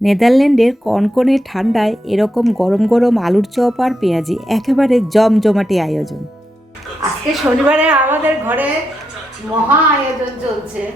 নেদারল্যান্ডের কনকনে ঠান্ডায় এরকম গরম গরম আলুর চপ আর পেঁয়াজি একেবারে জমজমাটি আয়োজন। আজকে শনিবারে আমাদের ঘরে মহা আয়োজন চলছে।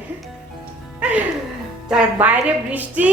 তার বাইরে বৃষ্টি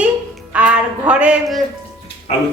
আর ঘরে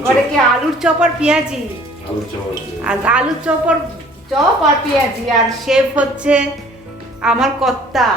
ঘরে চপ। কি আলুর চপ আর পেঁয়াজি? আলুর চপ আছে। আর আলুর চপ আর চপ আর পেঁয়াজি। আর শেফ হচ্ছে আমার কর্তা।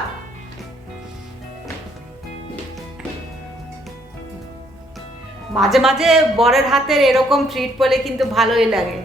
মাঝে মাঝে বরের হাতের এরকম ট্রিট পেলে কিন্তু ভালোই লাগে।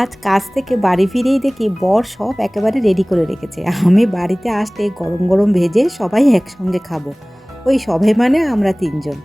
আজ কাজ থেকে বাড়ি ফিরেই দেখি বর সব একেবারে রেডি করে রেখেছে। আমি বাড়িতে আসতে গরম গরম ভেজে সবাই একসঙ্গে খাব। ওই সবাই মানে আমরা তিনজন।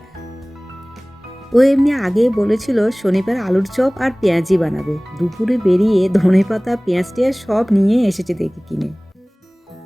ও এমনি আগেই বলেছিল শনিবার আলুর চপ আর পেঁয়াজি বানাবে। দুপুরে বেরিয়ে ধনে পাতা পেঁয়াজ টিয়াজ সব নিয়ে এসেছে দেখি কিনে।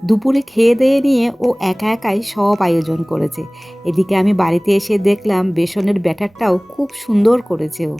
দুপুরে খেয়ে দিয়ে নিয়ে ও একা একাই সব আয়োজন করেছে। এদিকে আমি বাড়িতে এসে দেখলাম বেসনের ব্যাটারটাও খুব সুন্দর করেছে ও।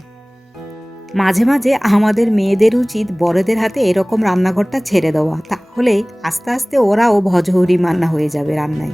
মাঝে মাঝে আমাদের মেয়েদের উচিত বড়দের হাতে এরকম রান্নাঘরটা ছেড়ে দেওয়া। তাহলে আস্তে আস্তে ওরাও ভজহরি মান্না হয়ে যাবে রান্নায়।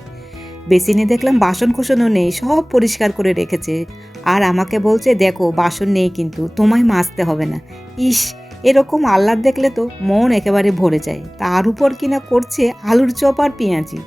বেসিনে দেখলাম বাসন কোসনও নেই, সব পরিষ্কার করে রেখেছে। আর আমাকে বলছে, দেখো, বাসন নেই কিন্তু, তোমায় মাজতে হবে না। ইস এরকম আহ্লাদ দেখলে তো মন একেবারে ভরে যায়। তার উপর কিনা করছে আলুর চপ আর পেঁয়াজি।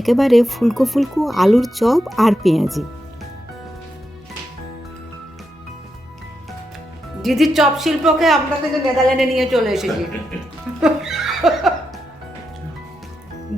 একেবারে ফুলকো ফুলকো আলুর চপ আর পেঁয়াজি। দিদির চপ শিল্পকে আমরা কিন্তু নেদারল্যান্ডে নিয়ে চলে এসেছি।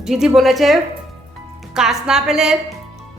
দিদি বলেছে, কাজ না পেলে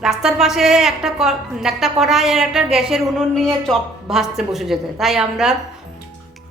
রাস্তার পাশে একটা একটা কড়াই আর একটা গ্যাসের উনুন নিয়ে চপ ভাজতে বসে যেতে। তাই আমরা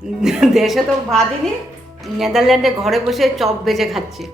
দেশে তো ভাদিনি নেদারল্যান্ডে ঘরে বসে চপ বেজে খাচ্ছি।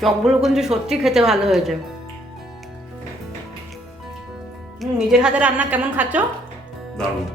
চপগুলো কিন্তু সত্যি খেতে ভালো হয়েছে। নিজের হাতে রান্না কেমন খাচ্ছ? দারুণ।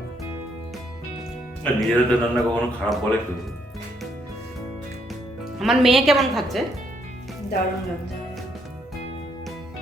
নিজের হাতে রান্না কখনো খারাপ বলে আমার মেয়ে কেমন খাচ্ছে? দারুণ লাগছে।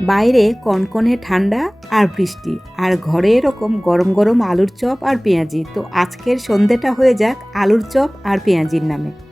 বাইরে কনকনে ঠান্ডা আর বৃষ্টি, আর ঘরে এরকম গরম গরম আলুর চপ আর পেঁয়াজি। তো আজকের সন্ধেটা হয়ে যাক আলুর চপ আর পেঁয়াজির নামে।